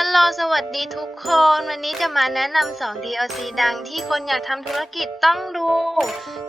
ฮัลโหลสวัสดีทุกคน วันนี้จะมาแนะนำ2 DLC ดังที่คนอยากทำธุรกิจต้องดู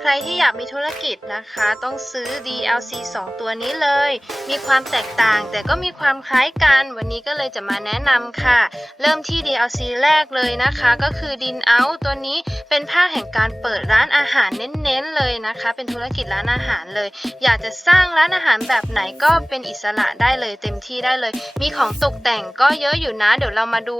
ใครที่อยากมีธุรกิจนะคะ ต้องซื้อ DLC 2 ตัวนี้เลย มีความแตกต่างแต่ก็มีความคล้ายกัน วันนี้ก็เลยจะมาแนะนำค่ะ เริ่มที่ DLC แรกเลยนะคะ ก็คือดินเอาตัวนี้เป็นภาคแห่งการเปิดร้านอาหารเน้นๆเลยนะคะ เป็นธุรกิจร้านอาหารเลย อยากจะสร้างร้านอาหารแบบไหนก็เป็นอิสระได้เลย เต็มที่ได้เลย มีของตกแต่งก็เยอะอยู่นะเดี๋ยวเรามาดู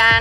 กัน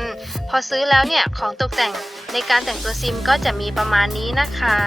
พอซื้อแล้วเนี่ยของตกแต่งในการแต่งตัวซิมก็จะมีประมาณนี้นะคะ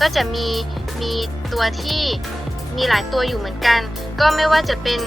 ก็จะมีมีตัวที่มีหลายตัวอยู่เหมือนกัน ก็ไม่ว่าจะเป็น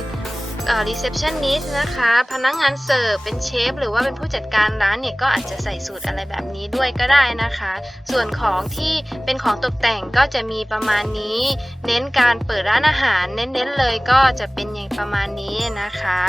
เอ่อ receptionist นะคะ พนักงานเสิร์ฟเป็นเชฟหรือว่าเป็นผู้จัดการร้านเนี่ย ก็อาจจะใส่สูตรอะไรแบบนี้ด้วยก็ได้นะคะ ส่วนของที่เป็นของตกแต่งก็จะมีประมาณนี้ เน้นการเปิดร้านอาหาร เน้นๆเลยก็จะเป็นอย่างประมาณนี้นะคะ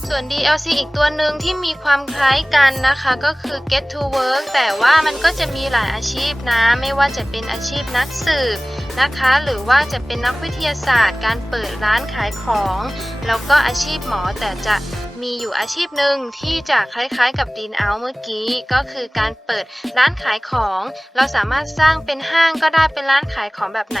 ส่วน DLC อีกตัวหนึ่งที่มีความคล้ายกันนะคะก็คือ Get to Work แต่ว่ามันก็จะมีหลายอาชีพนะ ไม่ว่าจะเป็นอาชีพนักสืบนะคะ หรือว่าจะเป็นนักวิทยาศาสตร์ การเปิดร้านขายของ แล้วก็อาชีพหมอแต่จะ มีอยู่อาชีพหนึ่งที่จะคล้ายๆกับดีนเอาเมื่อกี้ ก็คือการเปิดร้านขายของ เราสามารถสร้างเป็นห้างก็ได้เป็นร้านขายของแบบไหน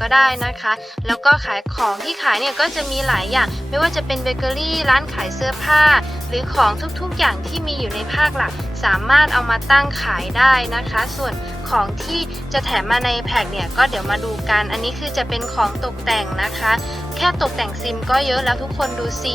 ก็ได้นะคะ แล้วก็ขายของที่ขายเนี่ยก็จะมีหลายอย่าง ไม่ว่าจะเป็นเบเกอรี่ร้านขายเสื้อผ้า หรือของทุกๆอย่างที่มีอยู่ในภาคหลัก สามารถเอามาตั้งขายได้นะคะ ส่วนของที่จะแถมมาในแพ็คเนี่ยก็เดี๋ยวมาดูกัน อันนี้คือจะเป็นของตกแต่งนะคะ แค่ตกแต่งซิมก็เยอะแล้วทุกคนดูสิ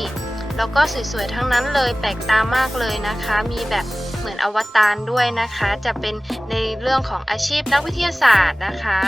แล้วก็สวยๆทั้งนั้นเลยแปลกตามากเลยนะคะ มีแบบเหมือนอวตารด้วยนะคะ จะเป็นในเรื่องของอาชีพนักวิทยาศาสตร์นะคะ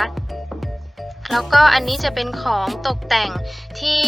แล้วก็อันนี้จะเป็นของตกแต่งที่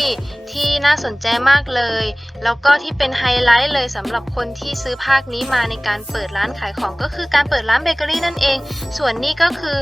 ที่น่าสนใจมากเลย แล้วก็ที่เป็นไฮไลท์เลยสำหรับคนที่ซื้อภาคนี้มาในการเปิดร้านขายของก็คือการเปิดร้านเบเกอรี่นั่นเอง ส่วนนี้ก็คือ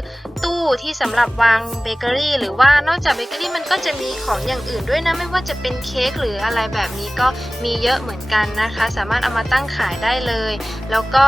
ตู้ที่สำหรับวางเบเกอรี่หรือว่านอกจากเบเกอรี่มันก็จะมีของอย่างอื่นด้วยนะไม่ว่าจะเป็นเค้กหรืออะไรแบบนี้ก็มีเยอะเหมือนกันนะคะ สามารถเอามาตั้งขายได้เลย แล้วก็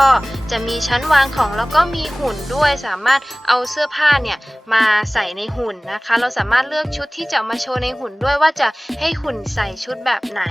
จะมีชั้นวางของแล้วก็มีหุ่นด้วยสามารถเอาเสื้อผ้าเนี่ยมาใส่ในหุ่นนะคะเราสามารถเลือกชุดที่จะมาโชว์ในหุ่นด้วยว่าจะให้หุ่นใส่ชุดแบบไหน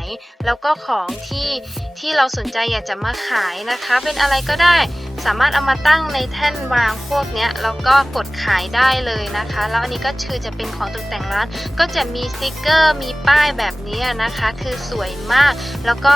แล้วก็ของที่ที่เราสนใจอยากจะมาขายนะคะ เป็นอะไรก็ได้ สามารถเอามาตั้งในแท่นวางพวกเนี้ยแล้วก็กดขายได้เลยนะคะ แล้วอันนี้ก็คือจะเป็นของตกแต่งร้านก็จะมีสติกเกอร์มีป้ายแบบนี้นะคะ คือสวยมาก แล้วก็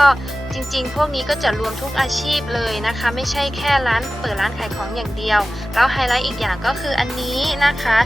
จริงๆ พวกนี้ก็จะรวมทุกอาชีพเลยนะคะ ไม่ใช่แค่ร้านเปิดร้านขายของอย่างเดียว แล้วไฮไลท์อีกอย่างก็คืออันนี้นะคะ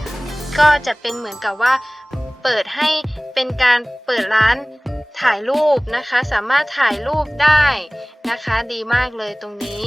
ก็จะเป็นเหมือนกับว่า เปิดให้เป็นการเปิดร้านถ่ายรูปนะคะ สามารถถ่ายรูปได้นะคะ ดีมากเลยตรงนี้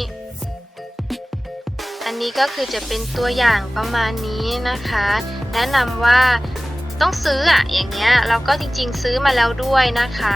อันนี้ก็คือจะเป็นตัวอย่างประมาณนี้นะคะ แนะนำว่าต้องซื้ออะอย่างเงี้ยเราก็จริงๆซื้อมาแล้วด้วยนะคะ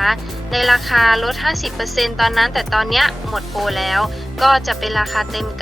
ในราคาลด 50%ตอนนั้น แต่ตอนเนี้ยหมดโปรแล้ว ก็จะเป็นราคาเต็ม 9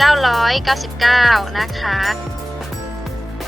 999 นะคะ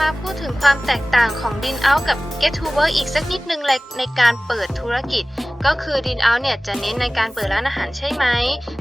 มาพูดถึงความแตกต่างของ Din Out กับ Get to Work อีกสักนิดนึงเลยในการเปิดธุรกิจ ก็คือ Din Out เนี่ยจะเน้นในการเปิดร้านอาหารใช่ไหม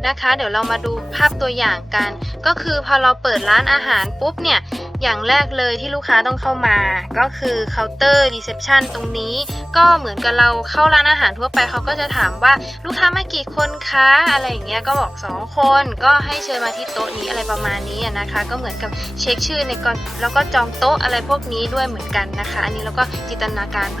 นะคะ เดี๋ยวเรามาดูภาพตัวอย่างกัน ก็คือพอเราเปิดร้านอาหารปุ๊บเนี่ยอย่างแรกเลยที่ลูกค้าต้องเข้ามา ก็คือเคาน์เตอร์รีเซพชันตรงนี้ ก็เหมือนกับเราเข้าร้านอาหารทั่วไปเขาก็จะถามว่าลูกค้ามากี่คนคะอะไรอย่างเงี้ยก็บอก 2 คน ก็ให้เชิญมาที่โต๊ะนี้อะไรประมาณนี้นะคะ ก็เหมือนกับเช็คชื่อในก่อนแล้วก็จองโต๊ะอะไรพวกนี้ด้วยเหมือนกันนะคะ อันนี้เราก็จินตนาการเ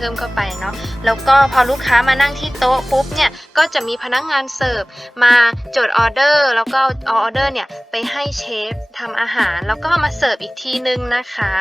พิ่มเข้าไปเนาะแล้วก็พอลูกค้ามานั่งที่โต๊ะปุ๊บเนี่ยก็จะมีพนักงานเสิร์ฟมาจดออเดอร์แล้วก็ออเดอร์เนี่ยไปให้เชฟทำอาหาร แล้วก็มาเสิร์ฟอีกทีนึงนะคะ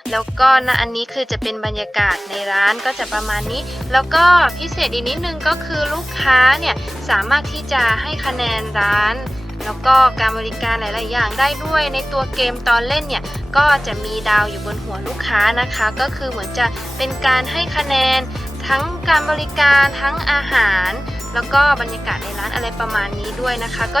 แล้วก็นะอันนี้คือจะเป็นบรรยากาศในร้านก็จะประมาณนี้ แล้วก็พิเศษอีกนิดนึงก็คือลูกค้าเนี่ยสามารถที่จะให้คะแนนร้าน แล้วก็การบริการหลาย ๆ อย่างได้ด้วยในตัวเกมตอนเล่นเนี่ยก็จะมีดาวอยู่บนหัวลูกค้านะคะ ก็คือเหมือนจะเป็นการให้คะแนน ทั้งการบริการทั้งอาหาร แล้วก็บรรยากาศในร้านอะไรประมาณนี้ด้วยนะคะ ก็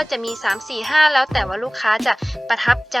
จะมี 3 4 5 แล้วแต่ว่าลูกค้าจะประทับใจ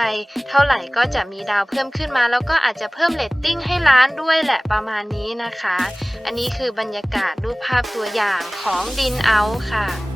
เท่าไหร่ก็จะมีดาวเพิ่มขึ้นมา แล้วก็อาจจะเพิ่มเรตติ้งให้ร้านด้วยแหละประมาณนี้นะคะ อันนี้คือบรรยากาศรูปภาพตัวอย่างของดินเอาค่ะ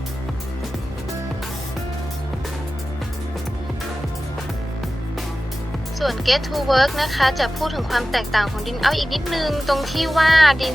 ส่วน Get to Work นะคะจะพูดถึงความแตกต่างของดินเอาอีกนิดนึง ตรงที่ว่าดิน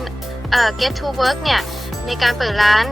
เอ่อ Get to Work เนี่ย ในการเปิดร้าน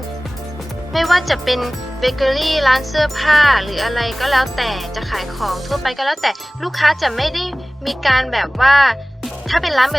ไม่ว่าจะเป็นเบเกอรี่ร้านเสื้อผ้าหรืออะไรก็แล้วแต่จะขายของทั่วไปก็แล้วแต่ลูกค้าจะไม่ได้มีการแบบว่า ถ้าเป็นร้านเบ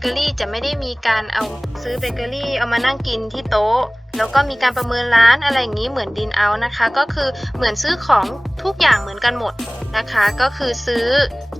เกอรี่จะไม่ได้มีการเอาซื้อเบเกอรี่เอามานั่งกินที่โต๊ะ แล้วก็มีการประเมินร้านอะไรอย่างนี้เหมือนดินเอานะคะ ก็คือเหมือนซื้อของทุกอย่างเหมือนกันหมดนะคะ ก็คือซื้อ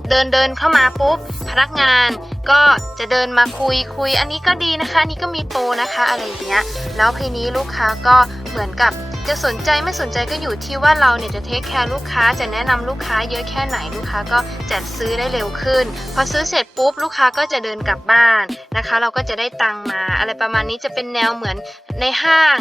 เดินเดินเข้ามาปุ๊บ พนักงานก็จะเดินมาคุยคุย อันนี้ก็ดีนะคะนนี้ก็มีโปรนะคะอะไรอย่างเงี้ยแล้วทีนี้ลูกค้าก็เหมือนกับจะสนใจไม่สนใจก็อยู่ที่ว่าเราเนี่ยจะเทคแคร์ลูกค้าจะแนะนำลูกค้าเยอะแค่ไหนลูกค้าก็จะซื้อได้เร็วขึ้น พอซื้อเสร็จปุ๊บลูกค้าก็จะเดินกลับบ้านนะคะ เราก็จะได้ตังมาอะไรประมาณนี้จะเป็นแนวเหมือนในห้าง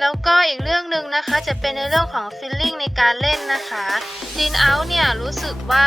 แล้วก็อีกเรื่องหนึ่งนะคะจะเป็นในเรื่องของฟิลลิ่งในการเล่นนะคะดินเอาเนี่ยรู้สึกว่า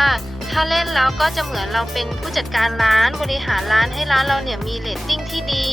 ถ้าเล่นแล้วก็จะเหมือนเราเป็นผู้จัดการร้านบริหารร้านให้ร้านเราเนี่ยมีเรตติ้งที่ดี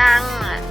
ดัง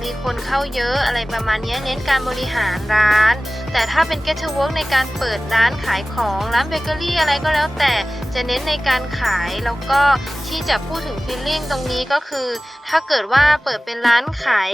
มีคนเข้าเยอะอะไรประมาณนี้เน้นการบริหารร้าน แต่ถ้าเป็น Get to Work ในการเปิดร้านขายของร้านเบเกอรี่อะไรก็แล้วแต่จะเน้นในการขายแล้วก็ที่จะพูดถึงฟีลลิ่งตรงนี้ก็คือ ถ้าเกิดว่าเปิดเป็นร้านขาย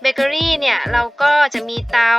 เบเกอรี่เนี่ยเราก็จะมีเตา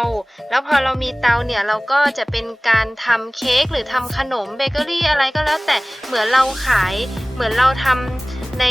แล้วพอเรามีเตาเนี่ยเราก็จะเป็นการทำเค้กหรือทำขนมเบเกอรี่อะไรก็แล้วแต่เหมือนเราขายเหมือนเราทำใน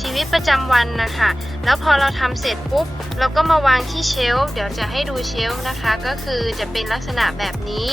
ชีวิตประจำวันนะคะ แล้วพอเราทำเสร็จปุ๊บ เราก็มาวางที่เชลฟ์เดี๋ยวจะให้ดูเชลฟ์นะคะ ก็คือจะเป็นลักษณะแบบนี้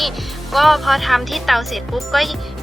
ก็พอทำที่เตาเสร็จปุ๊บก็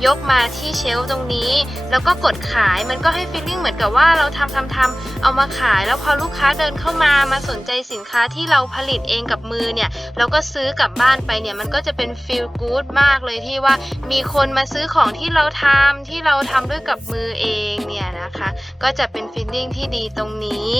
ยกมาที่เชลฟ์ตรงนี้ แล้วก็กดขายมันก็ให้ฟีลลิ่งเหมือนกับว่าเราทำทำทำเอามาขาย แล้วพอลูกค้าเดินเข้ามามาสนใจสินค้าที่เราผลิตเองกับมือเนี่ยเราก็ซื้อกลับบ้านไปเนี่ยมันก็จะเป็นฟีลกู๊ดมากเลยที่ว่ามีคนมาซื้อของที่เราทำที่เราทำด้วยกับมือเองเนี่ยนะคะ ก็จะเป็นฟีลลิ่งที่ดีตรงนี้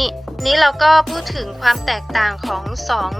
นี้เราก็พูดถึงความแตกต่างของสอง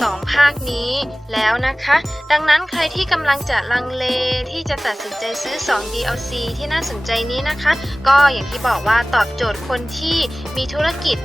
สองภาคนี้แล้วนะคะ ดังนั้นใครที่กำลังจะลังเลที่จะตัดสินใจซื้อ 2 DLC ที่น่าสนใจนี้นะคะ ก็อย่างที่บอกว่าตอบโจทย์คนที่มีธุรกิจ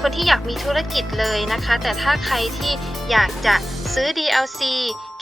คนที่อยากมีธุรกิจเลยนะคะ แต่ถ้าใครที่อยากจะซื้อ DLC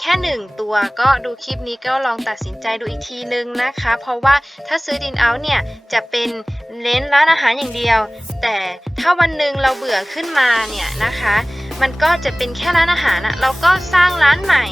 แค่ 1 ตัวก็ดูคลิปนี้ก็ลองตัดสินใจดูอีกทีนึงนะคะ เพราะว่าถ้าซื้อดินเอาเนี่ยจะเป็นเน้นร้านอาหารอย่างเดียว แต่ถ้าวันหนึ่งเราเบื่อขึ้นมาเนี่ยนะคะ มันก็จะเป็นแค่ร้านอาหารอะเราก็สร้างร้านใหม่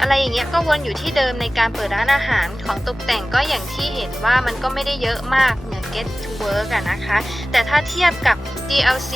อะไรอย่างเงี้ยก็วนอยู่ที่เดิมในการเปิดร้านอาหารของตกแต่งก็อย่างที่เห็นว่ามันก็ไม่ได้เยอะมากเหมือน Get to Work อะนะคะ แต่ถ้าเทียบกับ DLC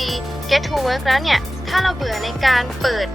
Get to Work แล้วเนี่ย ถ้าเราเบื่อในการเปิด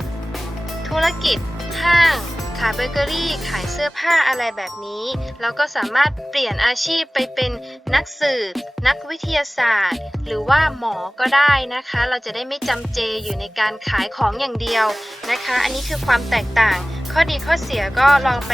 ธุรกิจ ห้าง ขายเบเกอรี่ ขายเสื้อผ้าอะไรแบบนี้ เราก็สามารถเปลี่ยนอาชีพไปเป็นนักสืบนักวิทยาศาสตร์ หรือว่าหมอก็ได้นะคะ เราจะได้ไม่จำเจอยู่ในการขายของอย่างเดียวนะคะ อันนี้คือความแตกต่าง ข้อดีข้อเสียก็ลองไป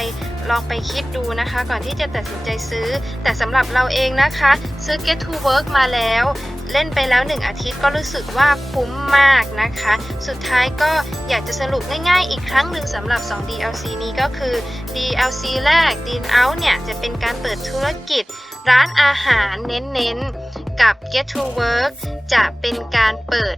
ลองไปคิดดูนะคะ ก่อนที่จะตัดสินใจซื้อ แต่สำหรับเราเองนะคะ ซื้อ Get to Work มาแล้ว เล่นไปแล้ว 1 อาทิตย์ก็รู้สึกว่าคุ้มมากนะคะ สุดท้ายก็อยากจะสรุปง่ายๆ อีกครั้งหนึ่งสำหรับ 2 DLC นี้ก็คือ DLC แรก Dean Out เนี่ย จะเป็นการเปิดธุรกิจ ร้านอาหารเน้นๆ กับ Get to Work จะเป็นการเปิด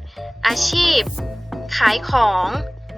อาชีพขายของ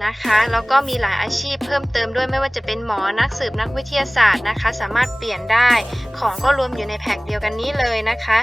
นะคะ แล้วก็มีหลายอาชีพเพิ่มเติมด้วยไม่ว่าจะเป็นหมอนักสืบนักวิทยาศาสตร์นะคะ สามารถเปลี่ยนได้ของก็รวมอยู่ในแพ็กเดียวกันนี้เลยนะคะ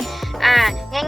อ่า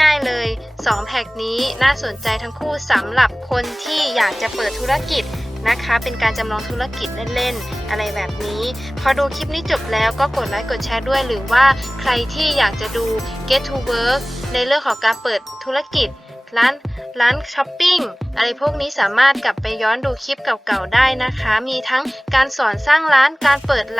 ง่ายๆเลย 2 แพ็กนี้น่าสนใจทั้งคู่สำหรับคนที่อยากจะเปิดธุรกิจนะคะ เป็นการจำลองธุรกิจเล่นๆ อะไรแบบนี้ พอดูคลิปนี้จบแล้วก็กดไลค์กดแชร์ด้วย หรือว่าใครที่อยากจะดู Get to Work ในเรื่องของการเปิดธุรกิจ ร้านร้านช้อปปิ้งอะไรพวกนี้สามารถกลับไปย้อนดูคลิปเก่าๆได้นะคะ มีทั้งการสอนสร้างร้านการเปิด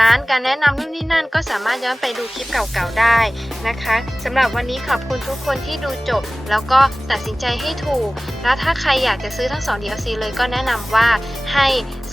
ร้านการแนะนำนู่นนี่นั่น ก็สามารถย้อนไปดูคลิปเก่าๆได้นะคะสำหรับวันนี้ขอบคุณทุกคนที่ดูจบ แล้วก็ตัดสินใจให้ถูก แล้วถ้าใครอยากจะซื้อทั้ง 2 DLC เลยก็แนะนำว่าให้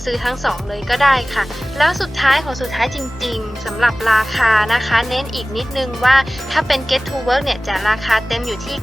ซื้อทั้ง 2 เลยก็ได้ค่ะ แล้วสุดท้ายของสุดท้ายจริง ๆสำหรับราคานะคะ เน้นอีกนิดนึงว่าถ้าเป็น Get to Work เนี่ยจะราคาเต็มอยู่ที่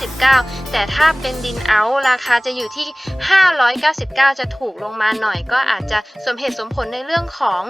999 แต่ถ้าเป็นดินเอาราคาจะอยู่ที่ 599 จะถูกลงมาหน่อยก็อาจจะสมเหตุสมผลในเรื่องของ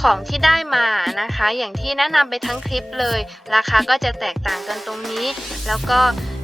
ของที่ได้มานะคะ อย่างที่แนะนำไปทั้งคลิปเลย ราคาก็จะแตกต่างกันตรงนี้ แล้วก็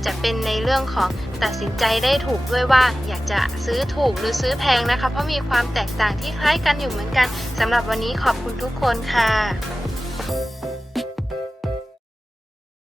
จะเป็นในเรื่องของ ตัดสินใจได้ถูกด้วยว่าอยากจะซื้อถูกหรือซื้อแพงนะคะ เพราะมีความแตกต่างที่คล้ายกันอยู่เหมือนกันสำหรับวันนี้ขอบคุณทุกคนค่ะ